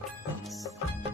Thanks.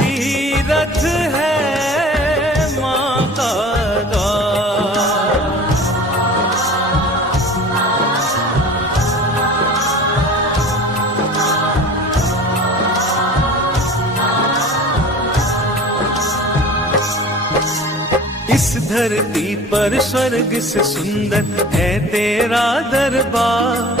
धरती पर स्वर्ग से सुंदर है तेरा दरबार।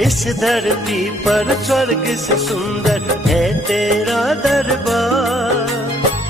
इस धरती पर स्वर्ग से सुंदर है तेरा दरबार।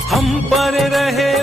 हम पर रहे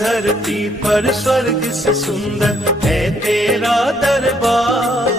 धरती पर स्वर्ग से सुंदर है तेरा दरबार।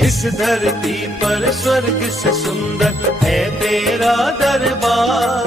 इस धरती पर स्वर्ग से सुंदर है तेरा दरबार।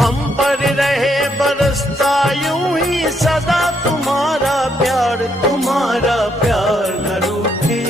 हम पर रहे बरसता यूँ ही सदा तुम्हारा प्यार तुम्हारा प्यार न रूठे।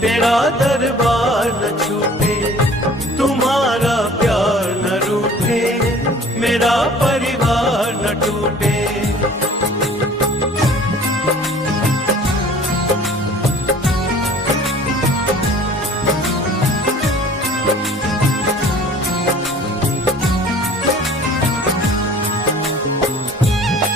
तेरा दरबार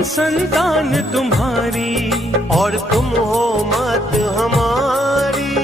हम संतान तुम्हारी। और तुम हो मत हमारी।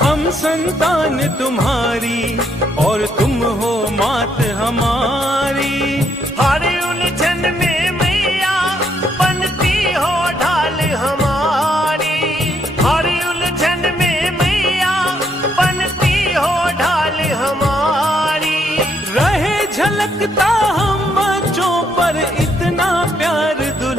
हम संतान तुम्हारी और तुम हो मात हमारी।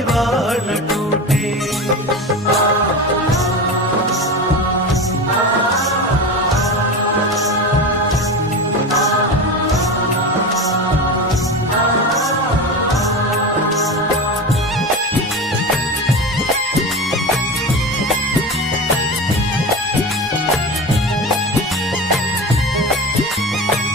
परिवार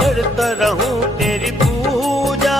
करता रहूँ तेरी पूजा।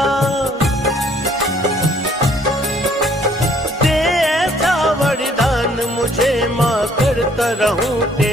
दे ऐसा वरदान मुझे माँ करता रहूँ तेरी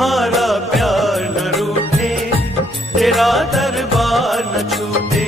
तुम्हारा प्यार न रूठे तेरा दरबार न छूटे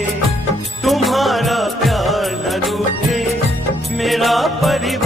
तुम्हारा प्यार न रूठे मेरा परिवार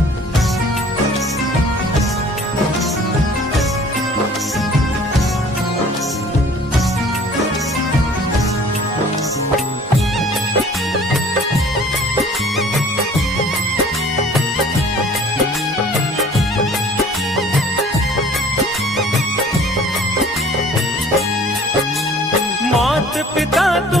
और पिता तुम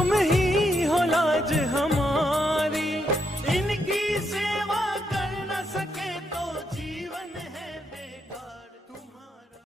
तुम ही हो लाज हम